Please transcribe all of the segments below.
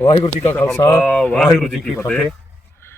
ਵਾਹਿਗੁਰੂ ਜੀ ਕਾ ਖਾਲਸਾ ਵਾਹਿਗੁਰੂ ਜੀ ਕੀ ਫਤਿਹ।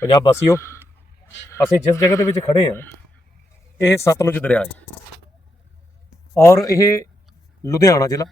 ਪੰਜਾਬ ਵਾਸੀਓ ਅਸੀਂ ਜਿਸ ਜਗ੍ਹਾ ਦੇ ਵਿੱਚ ਖੜੇ ਹਾਂ ਇਹ ਸਤਲੁਜ ਦਰਿਆ ਹੈ। ਔਰ ਇਹ ਲੁਧਿਆਣਾ ਜ਼ਿਲ੍ਹਾ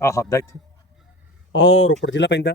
ਆ ਹੱਦ ਹੈ ਇੱਥੇ। ਔਰ ਰੋਪੜ ਜ਼ਿਲ੍ਹਾ ਪੈਂਦਾ।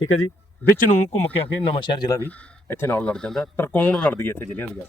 ਠੀਕ ਹੈ ਜੀ? ਵਿੱਚ ਨੂੰ ਘੁੰਮ ਕੇ ਆ ਕੇ ਨਵਾਂ ਸ਼ਹਿਰ ਜ਼ਿਲ੍ਹਾ ਵੀ ਇੱਥੇ ਨਾਲ ਲੜ ਜਾਂਦਾ। ਤਰਕੋਣ ਲੜਦੀ ਹੈ ਇੱਥੇ ਜ਼ਿਲ੍ਹਿਆਂ ਦੀ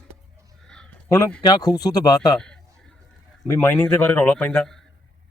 ਹੁਣ ਕਿਆ ਖੂਬਸੂਰਤ ਬਾਤ ਆ ਵੀ ਮਾਈਨਿੰਗ ਦੇ ਬਾਰੇ ਰੌਲਾ ਪੈਂਦਾ।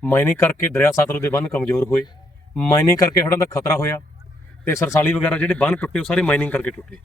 ਮਾਈਨਿੰਗ ਕਰਕੇ ਦਰਿਆ ਸਤਲੁਜ ਦੇ ਬੰਨ ਕਮਜ਼ੋਰ ਹੋਏ। ਮਾਈਨਿੰਗ ਕਰਕੇ ਹੜ੍ਹਾਂ ਦਾ ਖਤਰਾ ਹੋਇਆ ਤੇ ਸਰਸਾਲੀ ਵਗੈਰਾ ਜਿਹੜੇ ਬੰਨ ਟੁੱਟੇ, ਉਹ ਸਾਰੇ ਮਾਈਨਿੰਗ ਕਰਕੇ ਟੁੱਟੇ।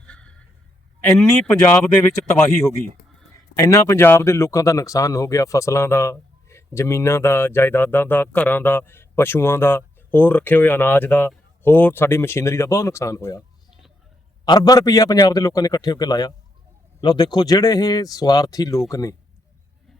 ਇੰਨੀ ਪੰਜਾਬ ਦੇ ਵਿੱਚ ਤਬਾਹੀ ਹੋ ਗਈ। ਇੰਨਾ ਪੰਜਾਬ ਦੇ ਲੋਕਾਂ ਦਾ ਨੁਕਸਾਨ ਹੋ ਗਿਆ, ਫਸਲਾਂ ਦਾ, ਜ਼ਮੀਨਾਂ ਦਾ, ਜਾਇਦਾਦਾਂ ਦਾ, ਘਰਾਂ ਦਾ, ਪਸ਼ੂਆਂ ਦਾ, ਹੋਰ ਰੱਖੇ ਹੋਏ ਅਨਾਜ ਦਾ, ਹੋਰ ਸਾਡੀ ਮਸ਼ੀਨਰੀ ਦਾ ਬਹੁਤ ਨੁਕਸਾਨ ਹੋਇਆ। ਅਰਬਾਂ ਰੁਪਈਆ ਪੰਜਾਬ ਦੇ ਲੋਕਾਂ ਨੇ ਇਕੱਠੇ ਹੋ ਕੇ ਲਾਇਆ। ਲਓ ਦੇਖੋ ਜਿਹੜੇ ਇਹ ਸਵਾਰਥੀ ਲੋਕ ਨੇ,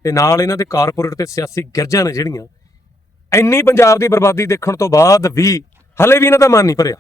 ਤੇ ਨਾਲ ਇਹਨਾਂ ਦੇ ਕਾਰਪੋਰੇਟ ਤੇ ਸਿਆਸੀ ਗਿਰਜਾਂ ਨੇ ਜਿਹੜੀਆਂ ਇੰਨੀ ਪੰਜਾਬ ਦੀ ਬਰਬਾਦੀ ਦੇਖਣ ਤੋਂ ਬਾਅਦ ਵੀ ਹਲੇ ਵੀ ਇਹਨਾਂ ਦਾ ਮਨ ਨਹੀਂ ਭਰਿਆ।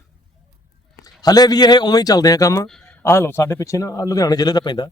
ਹਲੇ ਵੀ ਇਹ ਉਵੇਂ ਹੀ ਚੱਲਦੇ ਆ ਕੰਮ। ਆਹ ਲਓ, ਸਾਡੇ ਪਿੱਛੇ ਨਾ ਆਹ ਲੁਧਿਆਣੇ ਜ਼ਿਲ੍ਹੇ ਦਾ ਪੈਂਦਾ।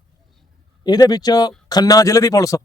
ਇਹਦੇ ਵਿੱਚ ਖੰਨਾ ਜ਼ਿਲ੍ਹੇ ਦੀ ਪੁਲਿਸ,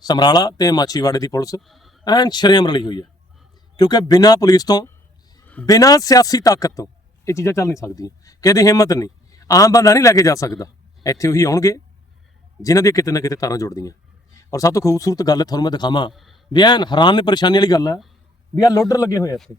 ਸਮਰਾਲਾ ਤੇ ਮਾਛੀਵਾੜੇ ਦੀ ਪੁਲਿਸ ਐਨ ਸ਼ਰੇਮ ਰਲੀ ਹੋਈ ਹੈ। ਕਿਉਂਕਿ ਬਿਨਾਂ ਪੁਲਿਸ ਤੋਂ, ਬਿਨਾਂ ਸਿਆਸੀ ਤਾਕਤ ਤੋਂ ਇਹ ਚੀਜ਼ਾਂ ਚੱਲ ਨਹੀਂ ਸਕਦੀਆਂ। ਕਿਹਦੀ ਹਿੰਮਤ ਨਹੀਂ। ਆਮ ਬੰਦਾ ਨਹੀਂ ਲੈ ਕੇ ਜਾ ਸਕਦਾ। ਇੱਥੇ ਉਹੀ ਆਉਣਗੇ, ਜਿਨ੍ਹਾਂ ਦੀ ਕਿਤੇ ਨਾ ਕਿਤੇ ਤਾਰਾਂ ਜੁੜਦੀਆਂ। ਔਰ ਸਭ ਤੋਂ ਖੂਬਸੂਰਤ ਗੱਲ ਤੁਹਾਨੂੰ ਮੈਂ ਦਿਖਾਵਾਂ ਵੀ ਐਨ ਹੈਰਾਨ ਨੇ ਪਰੇਸ਼ਾਨੀ ਵਾਲੀ ਗੱਲ ਹੈ ਵੀ ਆ ਲੋਡਰ ਲੱਗੇ ਹੋਏ ਆ ਇੱਥੇ।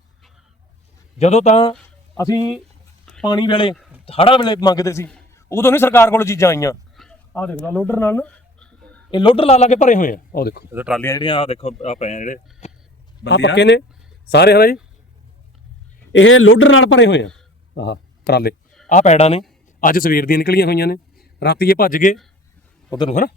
ਜਦੋਂ ਤਾਂ ਅਸੀਂ ਪਾਣੀ ਵੇਲੇ ਹੜ੍ਹਾਂ ਵੇਲੇ ਮੰਗਦੇ ਸੀ ਉਦੋਂ ਨਹੀਂ ਸਰਕਾਰ ਕੋਲ ਚੀਜ਼ਾਂ ਆਈਆਂ। ਆਹ ਦੇਖ ਲਓ ਲੋਡਰ ਨਾਲ ਨਾ ਇਹ ਲੋਡਰ ਲਾ ਲਾ ਕੇ ਭਰੇ ਹੋਏ ਆ ਉਹ ਦੇਖੋ। ਇਹ ਟਰਾਲੀਆਂ ਜਿਹੜੀਆਂ ਆ ਦੇਖੋ ਆ ਪਏ ਆ ਜਿਹੜੇ। ਆ ਪੱਕੇ ਨੇ ਸਾਰੇ ਹਨਾ ਜੀ? ਇਹ ਲੋਡਰ ਨਾਲ ਭਰੇ ਹੋਏ ਆ। ਆਹ ਟਰਾਲੇ। ਆ ਪੈੜਾਂ ਨੇ ਅੱਜ ਸਵੇਰ ਦੀਆਂ ਨਿਕਲੀਆਂ ਹੋਈਆਂ ਨੇ। ਰਾਤੀ ਇਹ ਭੱਜ ਗਏ। ਉਧਰ ਨੂੰ ਹਨਾ?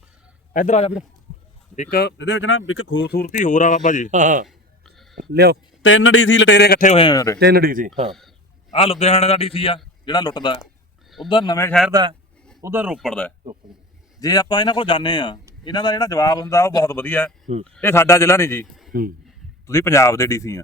ਇੱਧਰ ਆ ਜਾ ਵੀਰ। ਇੱਕ ਇਹਦੇ ਵਿੱਚ ਨਾ ਇੱਕ ਖੂਬਸੂਰਤੀ ਹੋਰ ਆ ਬਾਬਾ ਜੀ। ਹਾਂ ਲਿਓ ਤਿੰਨ ਡੀਸੀ ਲਟੇਰੇ ਇਕੱਠੇ ਹੋਏ ਹੋਏ ਨੇ ਤਿੰਨ ਡੀ ਸੀ। ਹਾਂ। ਆ ਲੁਧਿਆਣੇ ਦਾ ਡੀਸੀ ਆ ਜਿਹੜਾ ਲੁੱਟਦਾ ਉਧਰ ਨਵੇਂ ਸ਼ਹਿਰ ਦਾ ਉਧਰ ਰੋਪੜ ਦਾ ਜੇ ਆਪਾਂ ਇਹਨਾਂ ਕੋਲ ਜਾਂਦੇ ਆ ਇਹਨਾਂ ਦਾ ਜਿਹੜਾ ਜਵਾਬ ਹੁੰਦਾ ਉਹ ਬਹੁਤ ਵਧੀਆ ਇਹ ਸਾਡਾ ਜ਼ਿਲ੍ਹਾ ਨਹੀਂ ਜੀ। ਤੁਸੀਂ ਪੰਜਾਬ ਦੇ ਡੀਸੀ ਆ।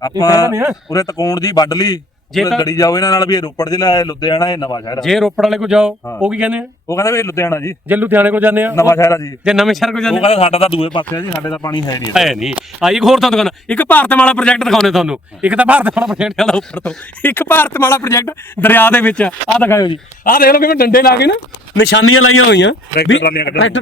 ਆਪਾਂ। ਉਰੇ ਤਕੂਣ ਜੀ ਵੰਡ ਲਈ। ਜੇ ਤਾਂ- ਲੜੀ ਜਾਓ ਇਹਨਾਂ ਨਾਲ ਵੀ ਇਹ ਰੋਪੜ ਜ਼ਿਲ੍ਹਾ ਹੈ ਲੁਧਿਆਣਾ ਇਹ ਨਵਾਂ ਸ਼ਹਿਰ ਜੇ ਰੋਪੜ ਵਾਲੇ ਕੋ ਜਾਓ। ਉਹ ਕੀ ਕਹਿੰਦੇ ਆ? ਉਹ ਕਹਿੰਦਾ ਵੀ ਲੁਧਿਆਣਾ ਜੀ। ਜੇ ਲੁਧਿਆਣੇ ਕੋ ਜਾਂਦੇ ਆ ਨਵਾਂ ਸ਼ਹਿਰ ਆ ਜੀ। ਜੇ ਨਵੇਂ ਸ਼ਹਿਰ ਕੋ ਉਹ ਜਾਂਦੇ ਆ। ਕਹਿੰਦਾ ਸਾਡਾ ਤਾਂ ਦੂਏ ਪਾਸੇ ਆ ਜੀ ਸਾਡੇ ਤਾਂ ਪਾਣੀ ਹੈ ਨਹੀਂ। ਹੈ ਨਹੀਂ। ਆ ਇੱਕ ਹੋਰ ਤੁਹਾਨੂੰ ਦਿਖਾਉਣਾ ਇੱਕ ਭਾਰਤ ਮਾਲਾ ਪ੍ਰੋਜੈਕਟ ਦਿਖਾਉਣੇ ਤੁਹਾਨੂੰ। ਇੱਕ ਤਾਂ ਭਾਰਤ ਮਾਲਾ ਪ੍ਰੋਜੈਕਟ ਵਾਲਾ ਉੱਪਰ ਤੋਂ। ਇੱਕ ਭਾਰਤ ਮਾਲਾ ਪ੍ਰੋਜੈਕਟ ਦਰਿਆ ਦੇ ਵਿੱਚ ਆ। ਦਿਖਾਓ ਜੀ। ਆ ਦੇਖ ਲਓ ਕਿਵੇਂ ਡੰਡੇ ਲਾ ਕੇ ਨਾ। ਨਿਸ਼ਾਨੀਆਂ ਲਾਈਆਂ ਹੋਈਆਂ। ਟਰੈਕਟਰ ਟਰਾਲੀਆਂ ਕੱਢਣ ਨੂੰ। ਟਰੈਕਟਰ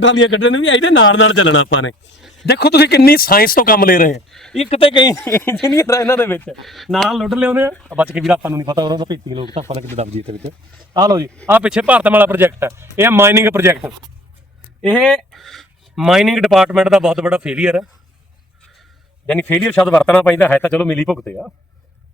ਟਰਾਲੀਆਂ ਕੱਢਣ ਨੂੰ ਵੀ ਇਹਦੇ ਨਾਲ ਨਾਲ ਚੱਲਣਾ ਆਪਾਂ ਨੇ। ਦੇਖੋ ਤੁਸੀਂ ਕਿੰਨੀ ਸਾਇੰਸ ਤੋਂ ਕੰਮ ਲੈ ਰਹੇ ਆ ਇੱਕ ਤੇ ਕਈ ਇੰਜੀਨੀਅਰ ਆ ਇਹਨਾਂ ਦੇ ਵਿੱਚ। ਨਾਲ ਲੁੱਟ ਲਿਆਉਂਦੇ ਆ। ਆ ਬਚ ਕੇ ਵੀਰ ਆਪਾਂ ਨੂੰ ਨਹੀਂ ਪਤਾ ਉਹਨਾਂ ਦਾ ਭੇਤੀ ਲੋਕ ਤਾਂ ਆਪਾਂ ਕਿੱਦਾਂ ਦਬ ਜੀ ਤੇ ਵਿੱਚ। ਆ ਲਓ ਜੀ ਆ ਪਿੱਛੇ ਭਾਰਤ ਮਾਲਾ ਪ੍ਰੋਜੈਕਟ ਹੈ ਇਹ ਹੈ ਮਾਈਨਿੰਗ ਪ੍ਰੋਜੈਕਟ ਇਹ ਮਾਈਨਿੰਗ ਡਿਪਾਰਟਮੈਂਟ ਦਾ ਬਹੁਤ ਵੱਡਾ ਫੇਲਿਅਰ ਹੈ ਯਾਨੀ ਫੇਲਿਅਰ ਸ਼ਬਦ ਵਰਤਣਾ ਪੈਂਦਾ ਹੈ ਤਾਂ ਚਲੋ ਮਿਲੀ ਭੁਗਤੇ ਆ।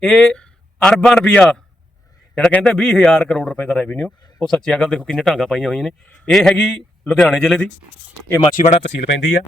ਇਹ ਅਰਬਾਂ ਰੁਪਈਆ ਜਿਹੜਾ ਕਹਿੰਦਾ 20000 ਕਰੋੜ ਰੁਪਏ ਦਾ ਰੈਵਨਿਊ ਉਹ ਸੱਚੀ ਗੱਲ ਦੇਖੋ ਕਿੰਨੇ ਢਾਂਗਾ ਪਾਈਆਂ ਹੋਈਆਂ ਨੇ। ਇਹ ਹੈਗੀ ਲੁਧਿਆਣੇ ਜ਼ਿਲ੍ਹੇ ਦੀ। ਇਹ ਮਾਛੀਵਾੜਾ ਤਹਿਸੀਲ ਪੈਂਦੀ ਆ।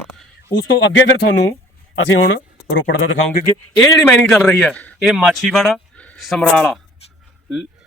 ਉਸ ਤੋਂ ਅੱਗੇ ਫਿਰ ਤੁਹਾਨੂੰ ਅਸੀਂ ਹੁਣ ਰੋਪੜ ਦਾ ਦਿਖਾਉਂਗੇ ਕਿ ਇਹ ਜਿਹੜੀ ਮਾਈਨਿੰਗ ਚੱਲ ਰਹੀ ਹੈ ਇਹ ਮਾਛੀਵਾੜਾ, ਸਮਰਾਲਾ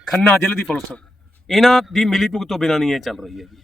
ਖੰਨਾ ਜ਼ਿਲ੍ਹੇ ਦੀ ਪੁਲਿਸ। ਇਹਨਾਂ ਦੀ ਮਿਲੀ ਭੁਗਤ ਤੋਂ ਬਿਨਾਂ ਨਹੀਂ ਇਹ ਚੱਲ ਰਹੀ ਹੈਗੀ।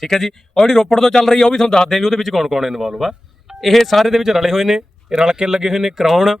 ਠੀਕ ਹੈ ਜੀ? ਔਰ ਜਿਹੜੀ ਰੋਪੜ ਤੋਂ ਚੱਲ ਰਹੀ ਹੈ ਉਹ ਵੀ ਤੁਹਾਨੂੰ ਦੱਸ ਹਾਂ ਵੀ ਉਹਦੇ ਵਿੱਚ ਕੌਣ ਕੌਣ ਇਨਵੋਲਵ ਆ। ਇਹ ਸਾਰੇ ਦੇ ਵਿੱਚ ਰਲੇ ਹੋਏ ਨੇ। ਰਲ ਕੇ ਲੱਗੇ ਹੋਏ ਨੇ, ਕਰਾਉਣ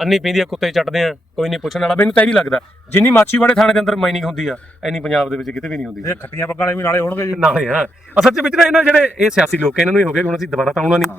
ਅੰਨੀ ਪੈਂਦੀ ਆ ਕੁੱਤੇ ਚੱਟਦੇ ਆ ਕੋਈ ਨਹੀਂ ਪੁੱਛਣ ਵਾਲਾ। ਮੈਨੂੰ ਤਾਂ ਇਹ ਵੀ ਲੱਗਦਾ ਜਿੰਨੀ ਮਾਛੀਵਾੜੇ ਥਾਣੇ ਦੇ ਅੰਦਰ ਮਾਈਨਿੰਗ ਹੁੰਦੀ ਆ ਐਨੀ ਪੰਜਾਬ ਦੇ ਵਿੱਚ ਕਿਤੇ ਵੀ ਨਹੀਂ ਹੁੰਦੀ। ਇਹ ਖੱਟੀਆਂ ਪੱਕਾਂ ਵਾਲੇ ਵੀ ਨਾਲੇ ਹੋਣਗੇ ਜੀ। ਨਾਲੇ ਆ ਅਸਲ 'ਚ ਵਿੱਚ ਨਾ ਇਹਨਾਂ ਜਿਹੜੇ ਇਹ ਸਿਆਸੀ ਲੋਕ ਇਹਨਾਂ ਨੂੰ ਹੀ ਹੋ ਗਏ ਹੁਣ ਅਸੀਂ ਦੁਬਾਰਾ ਤਾਂ ਆਉਣਾ ਨਹੀਂ।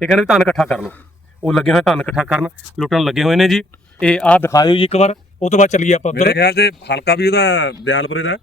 ਇਹ ਕਹਿੰਦੇ ਵੀ ਧਨ ਇਕੱਠਾ ਕਰ ਲਓ। ਉਹ ਲੱਗੇ ਹੋਏ ਧਨ ਇਕੱਠਾ ਕਰਨ ਲੁੱਟਣ ਲੱਗੇ ਹੋਏ ਨੇ ਜੀ। ਇਹ ਆਹ ਦਿਖਾਇਓ ਜੀ ਇੱਕ ਵਾਰ ਉਹ ਤੋਂ ਬਾਅਦ ਚੱਲੀਏ ਆਪਾਂ ਮੇਰੇ ਉੱਧਰ ਖਿਆਲ ਤੇ ਹਲਕਾ ਵੀ ਉਹਦਾ ਦਿਆਲਪੁਰੇ ਦਾ।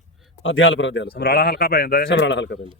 ਆ ਦਿਆਲਪੁਰਾ ਦਿਆਲ ਸਮਰਾਲਾ ਹਲਕਾ ਪੈ ਜਾਂਦਾ ਇਹ। ਸਮਰਾਲਾ ਹਲਕਾ ਪੈਂਦਾ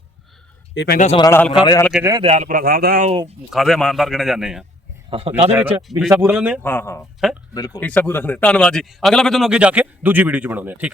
ਇਹ ਪੈਂਦਾ ਸਮਰਾਲਾ ਹਲਕਾ ਸਮਰਾਲੇ ਹਲਕੇ। 'ਚ ਦਿਆਲਪੁਰਾ ਸਾਹਿਬ ਦਾ ਉਹ ਖਾਦੇ ਇਮਾਨਦਾਰ ਗਿਣੇ ਜਾਂਦੇ ਆ। ਕਾਦੇ ਵਿੱਚ? ਹਿੱਸਾ ਪੂਰਾ ਲੈਂਦੇ ਆ? ਹਾਂ ਹਾਂ। ਹੈ? ਬਿਲਕੁਲ। ਹਿੱਸਾ ਪੂਰਾ ਲੈਂਦੇ ਆ। ਧੰਨਵਾਦ ਜੀ। ਅਗਲਾ ਫਿਰ ਤੁਹਾਨੂੰ ਅੱਗੇ ਜਾ ਕੇ ਦੂਜੀ ਵੀਡੀਓ ਚ ਬਣਾਉਂਦੇ ਆ। ਠੀਕ ਹੈ।